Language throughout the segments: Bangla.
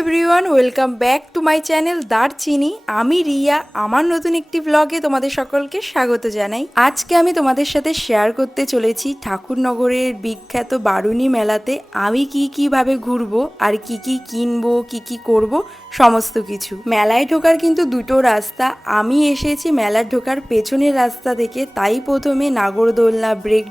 Everyone, welcome back to my channel Darchini আমি রিয়া, আমার নতুন একটি ব্লগে তোমাদের সকলকে স্বাগত জানাই। আজকে আমি তোমাদের সাথে শেয়ার করতে চলেছি ঠাকুরনগরের বিখ্যাত বারুণী মেলাতে আমি কি কীভাবে ঘুরবো, আর কি কি কিনবো, কি কি করব, সমস্ত কিছু। মেলায় ঢোকার কিন্তু দুটো রাস্তা। আমি এসেছি মেলার ঢোকার পেছনের রাস্তা থেকে তাই প্রথমে নাগরদোলনা ব্রেক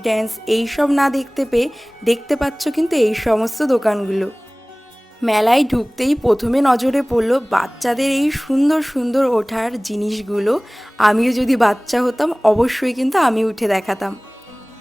ড্যান্স এইসব না দেখতে পেয়ে দেখতে পাচ্ছ কিন্তু এই সমস্ত দোকানগুলো। মেলায় ঢুকতেই প্রথমে নজরে পড়ল বাচ্চাদের এই সুন্দর সুন্দর ওঠার জিনিসগুলো। আমিও যদি বাচ্চা হতাম, অবশ্যই কিন্তু আমি উঠে দেখাতাম।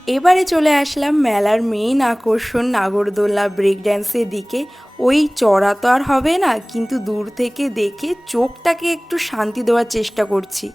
এবারে চলে আসলাম মেলার মেইন আকর্ষণ নাগরদোল্লা ব্রেক ড্যান্সের দিকে। ওই চড়া তো আর হবে না, কিন্তু দূর থেকে দেখে চোখটাকে একটু শান্তি দেওয়ার চেষ্টা করছি।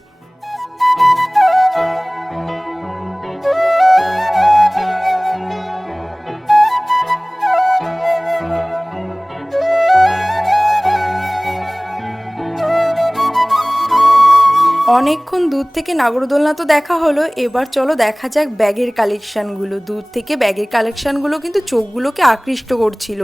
অনেকক্ষণ দূর থেকে নাগরদোলনা তো দেখা হলো, এবার চলো দেখা যাক ব্যাগের কালেকশানগুলো দূর থেকে ব্যাগের কালেকশানগুলো কিন্তু চোখগুলোকে আকৃষ্ট করছিল।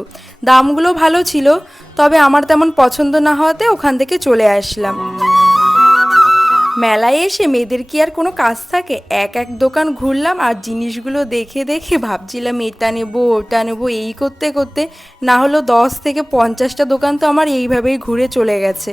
দামগুলো ভালো ছিল, তবে আমার তেমন পছন্দ না হওয়াতে ওখান থেকে চলে আসলাম। মেলায় এসে মেয়েদের কি আর কোনো কাজ থাকে? এক এক দোকান ঘুরলাম আর জিনিসগুলো দেখে দেখে ভাবছিলাম, এটা নেব, ওটা নেব, এই করতে করতে না হলো দশ থেকে পঞ্চাশটা দোকান তো আমার এইভাবেই ঘুরে চলে গেছে।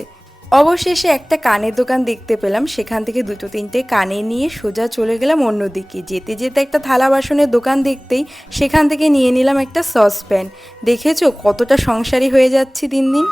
অবশেষে একটা কানের দোকান দেখতে পেলাম। সেখান থেকে দুটো তিনটে কানে নিয়ে সোজা চলে গেলাম অন্যদিকে। যেতে যেতে একটা থালা বাসনের দোকান দেখতেই সেখান থেকে নিয়ে নিলাম একটা সসপ্যান। দেখেছ কতটা সংসারী হয়ে যাচ্ছি দিন দিন?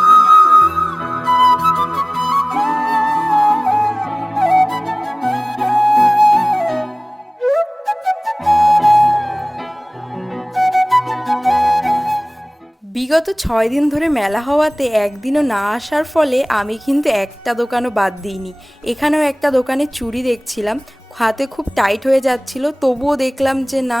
বিগত ছয় দিন ধরে মেলা হওয়াতে একদিনও না আসার ফলে আমি কিন্তু একটা দোকানও বাদ দিইনি। এখানেও একটা দোকানে চুড়ি দেখছিলাম, হাতে খুব টাইট হয়ে যাচ্ছিল, তবুও দেখলাম যে না,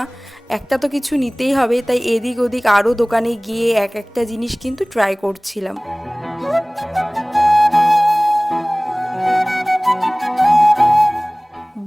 একটা তো কিছু নিতেই হবে, তাই এদিক ওদিক আরও দোকানে গিয়ে এক একটা জিনিস কিন্তু ট্রাই করছিলাম।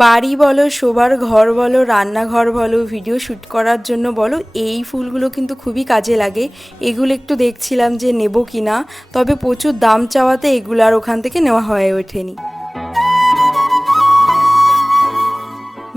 বাড়ি বলো, শোবার ঘর বলো, রান্নাঘর বলো ভিডিও শ্যুট করার জন্য বলো, এই ফুলগুলো কিন্তু খুবই কাজে লাগে। এগুলো একটু দেখছিলাম যে নেব কি না তবে প্রচুর দাম চাওয়াতে এগুলো আর ওখান থেকে নেওয়া হয়ে ওঠেনি।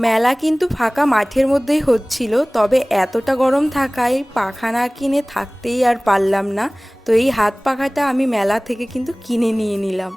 মেলা কিন্তু ফাঁকা মাঠের মধ্যেই হচ্ছিল, তবে এতটা গরম থাকায় পাখা না কিনে থাকতেই আর পারলাম না। তো এই হাত পাখাটা আমি মেলা থেকে কিন্তু কিনে নিয়ে নিলাম।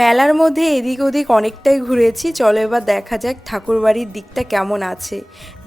মেলার মধ্যে এদিক ওদিক অনেকটাই ঘুরেছি। চলো এবার দেখা যাক ঠাকুরবাড়ির দিকটা কেমন আছে।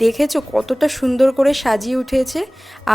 দেখেছ কতটা সুন্দর করে সাজিয়ে উঠেছে?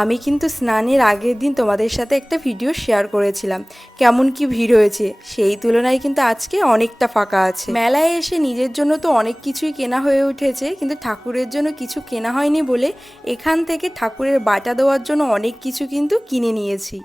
আমি কিন্তু স্নানের আগের দিন তোমাদের সাথে একটা ভিডিও শেয়ার করেছিলাম। কেমন কি ভিড় হয়েছে, সেই তুলনায় কিন্তু আজকে অনেকটা ফাঁকা আছে। মেলায় এসে নিজের জন্য তো অনেক কিছুই কেনা হয়ে উঠেছে, কিন্তু ঠাকুরের জন্য কিছু কেনা হয়নি বলে এখান থেকে ঠাকুরের বাটা দেওয়ার জন্য অনেক কিছু কিন্তু কিনে নিয়েছি।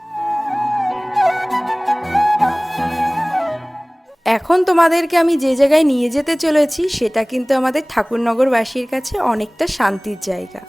এখন তোমাদেরকে আমি যে জায়গায় নিয়ে যেতে চলেছি, সেটা কিন্তু আমাদের ঠাকুরনগরবাসীর কাছে অনেকটা শান্তির জায়গা।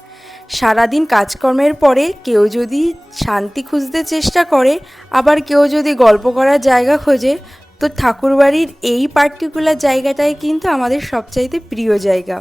সারাদিন কাজকর্মের পরে কেউ যদি শান্তি খুঁজতে চেষ্টা করে, আবার কেউ যদি গল্প করার জায়গা খোঁজে, তো ঠাকুরবাড়ির এই পার্টিকুলার জায়গাটাই কিন্তু আমাদের সবচাইতে প্রিয় জায়গা।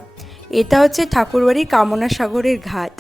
এটা হচ্ছে ঠাকুরবাড়ির কামনা সাগরের ঘাট।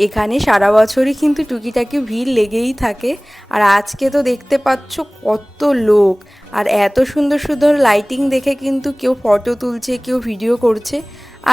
এখানে সারা বছরই কিন্তু টুকিটাকি ভিড় লেগেই থাকে। আর আজকে তো দেখতে পাচ্ছ কত লোক। আর এত সুন্দর সুন্দর লাইটিং দেখে কিন্তু কেউ ফটো তুলছে, কেউ ভিডিও করছে।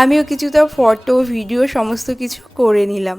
আমিও কিছুটা ফটো ভিডিও সমস্ত কিছু করে নিলাম।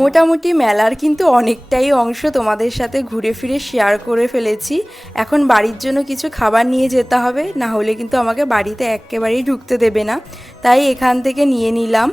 মোটামুটি মেলার কিন্তু অনেকটাই অংশ তোমাদের সাথে ঘুরে ফিরে শেয়ার করে ফেলেছি। এখন বাড়ির জন্য কিছু খাবার নিয়ে যেতে হবে, না হলে কিন্তু আমাকে বাড়িতে একেবারেই ঢুকতে দেবে না। তাই এখান থেকে নিয়ে নিলাম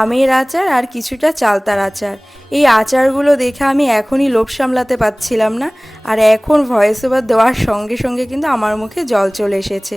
আমের আচার আর কিছুটা চালতার আচার। এই আচারগুলো দেখে আমি এখনই লোভ সামলাতে পারছিলাম না, আর এখন ভয়েস ওভার দেওয়ার সঙ্গে সঙ্গে কিন্তু আমার মুখে জল চলে এসেছে।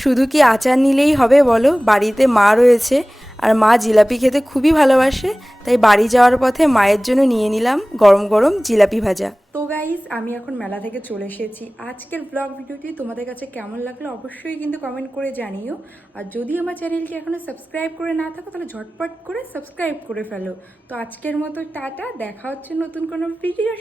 শুধু কি আচার নিলেই হবে বলো? বাড়িতে মা রয়েছে আর মা জিলাপি খেতে খুবই ভালোবাসে, তাই বাড়ি যাওয়ার পথে মায়ের জন্য নিয়ে নিলাম গরম গরম জিলাপি ভাজা। তো গাইজ আমি এখন মেলা থেকে চলে এসেছি। আজকের ব্লগ ভিডিওটি তোমাদের কাছে কেমন লাগল অবশ্যই কিন্তু কমেন্ট করে জানিও। আর যদি আমার চ্যানেলটি এখনও সাবস্ক্রাইব করে না থাকো, তাহলে ঝটপট করে সাবস্ক্রাইব করে ফেলো। তো আজকের মতো টাটা, দেখা হচ্ছে নতুন কোনো ভিডিওর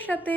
সাথে।